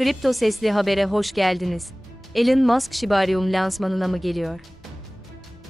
Kripto Sesli Haber'e hoş geldiniz. Elon Musk Shibarium lansmanına mı geliyor?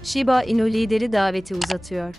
Shiba Inu lideri daveti uzatıyor.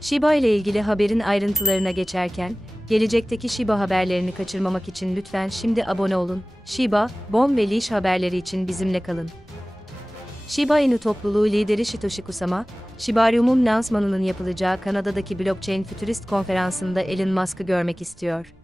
Shiba ile ilgili haberin ayrıntılarına geçerken, gelecekteki Shiba haberlerini kaçırmamak için lütfen şimdi abone olun. Shiba, Bon ve Leash haberleri için bizimle kalın. Shiba Inu topluluğu lideri Satoshi Kusama, Shibarium'un lansmanının yapılacağı Kanada'daki Blockchain Futurist konferansında Elon Musk'ı görmek istiyor.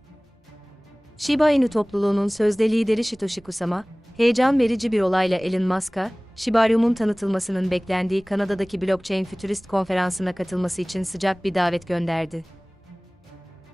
Shiba Inu topluluğunun sözde lideri Satoshi Kusama, heyecan verici bir olayla Elon Musk'a, Shibarium'un tanıtılmasının beklendiği Kanada'daki Blockchain Futurist konferansına katılması için sıcak bir davet gönderdi.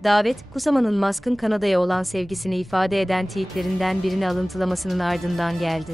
Davet, Kusama'nın Musk'ın Kanada'ya olan sevgisini ifade eden tweetlerinden birini alıntılamasının ardından geldi.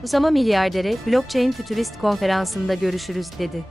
Kusama milyardere, Blockchain Futurist konferansında görüşürüz dedi.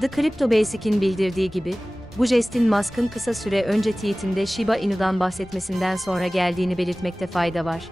The Crypto Basic'in bildirdiği gibi, bu jestin Musk'ın kısa süre önce tweetinde Shiba Inu'dan bahsetmesinden sonra geldiğini belirtmekte fayda var.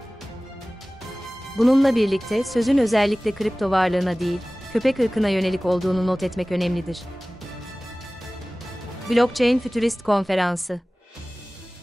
Bununla birlikte sözün özellikle kripto varlığına değil, köpek ırkına yönelik olduğunu not etmek önemlidir. Blockchain Futurist Konferansı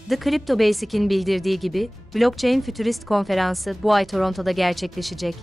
The Crypto Basic'in bildirdiği gibi, Blockchain Futurist Konferansı bu ay Toronto'da gerçekleşecek.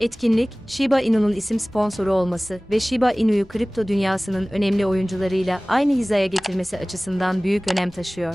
Etkinlik, Shiba Inu'nun isim sponsoru olması ve Shiba Inu'yu kripto dünyasının önemli oyuncularıyla aynı hizaya getirmesi açısından büyük önem taşıyor.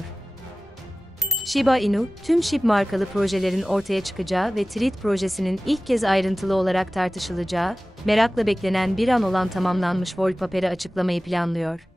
Shiba Inu, tüm SHIB markalı projelerin ortaya çıkacağı ve Treat projesinin ilk kez ayrıntılı olarak tartışılacağı, merakla beklenen bir an olan tamamlanmış wallpaper'ı açıklamayı planlıyor.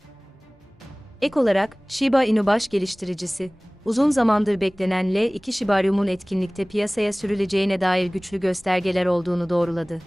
Ek olarak, Shiba Inu baş geliştiricisi, uzun zamandır beklenen L2 Shibarium'un etkinlikte piyasaya sürüleceğine dair güçlü göstergeler olduğunu doğruladı.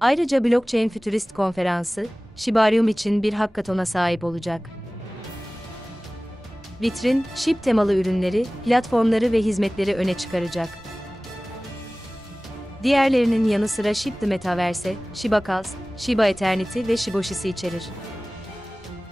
Ayrıca Blockchain Futurist Konferansı, Shibarium için bir hakkatona sahip olacak. Vitrin, SHIB temalı ürünleri, platformları ve hizmetleri öne çıkaracak. Diğerlerinin yanı sıra SHIB The Metaverse, Shiba Calls, Shiba Eternity ve Shiboshi'si içerir.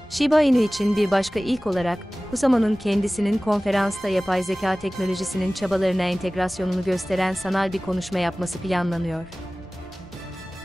Shiba Inu için bir başka ilk olarak, Kusama'nın kendisinin konferansta yapay zeka teknolojisinin çabalarına entegrasyonunu gösteren sanal bir konuşma yapması planlanıyor.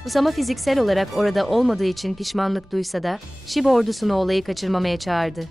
Kusama fiziksel olarak orada olmadığı için pişmanlık duysa da, Shiba ordusunu olayı kaçırmamaya çağırdı.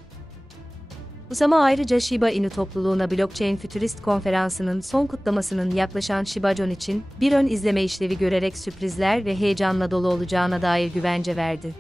Kusama ayrıca Shiba Inu topluluğuna Blockchain Futurist konferansının son kutlamasının yaklaşan Shibajon için bir ön izleme işlevi görerek sürprizler ve heyecanla dolu olacağına dair güvence verdi.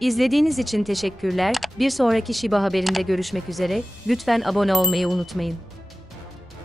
İzlediğiniz için teşekkürler. Bir sonraki Shiba haberinde görüşmek üzere. Lütfen abone olmayı unutmayın.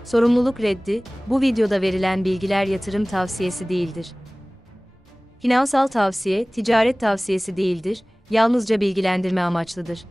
Sorumluluk reddi, bu videoda verilen bilgiler yatırım tavsiyesi değildir. Finansal tavsiye, ticaret tavsiyesi değildir, yalnızca bilgilendirme amaçlıdır.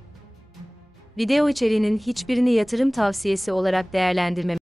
Video içeriğinin hiçbirini yatırım tavsiyesi olarak değerlendirmem